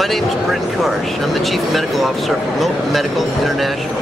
My name is Bryn Karsh. I'm the Chief Medical Officer for Remote Medical International.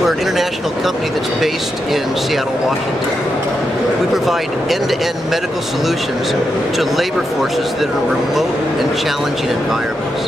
We're an international company that's based in Seattle, Washington. We provide end-to-end -end medical solutions to labor forces that are remote and challenging environments.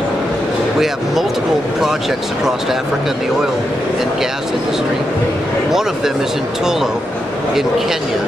We have multiple projects across Africa in the oil and gas industry. One of them is in Tullow in Kenya.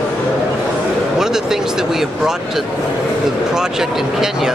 One of the things that we have brought to the project in Kenya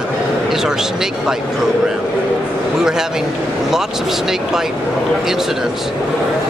is our snake bite program. Having lots of snake bite incidents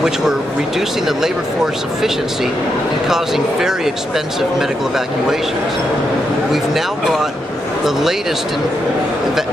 which were reducing the labor force efficiency and causing very expensive medical evacuations. We've now brought the latest in,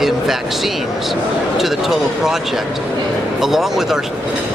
in vaccines to the Tullow project, along with our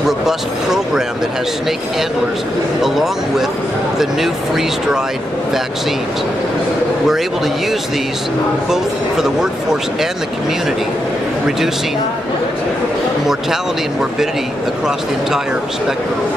robust program that has snake handlers, along with the new freeze-dried vaccines. We're able to use these both for the workforce and the community, reducing mortality and morbidity across the entire spectrum.